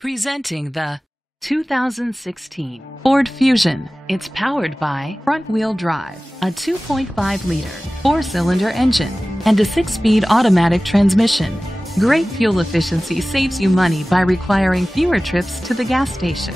Presenting the 2016 Ford Fusion. It's powered by front-wheel drive, a 2.5-liter four-cylinder engine, and a six-speed automatic transmission. Great fuel efficiency saves you money by requiring fewer trips to the gas station.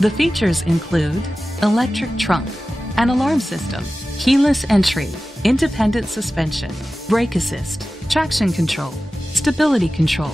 The features include electric trunk, an alarm system, keyless entry, independent suspension, brake assist, traction control, stability control,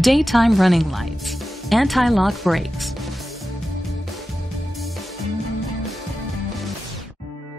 daytime running lights, anti-lock brakes.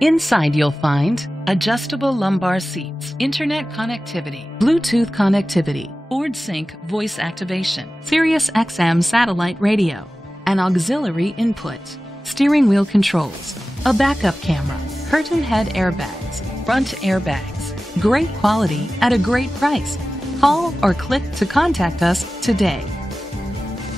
Inside you'll find adjustable lumbar seats, internet connectivity, Bluetooth connectivity, Ford Sync voice activation, Sirius XM satellite radio, an auxiliary input, steering wheel controls, a backup camera, curtain head airbags, front airbags. Great quality at a great price. Call or click to contact us today.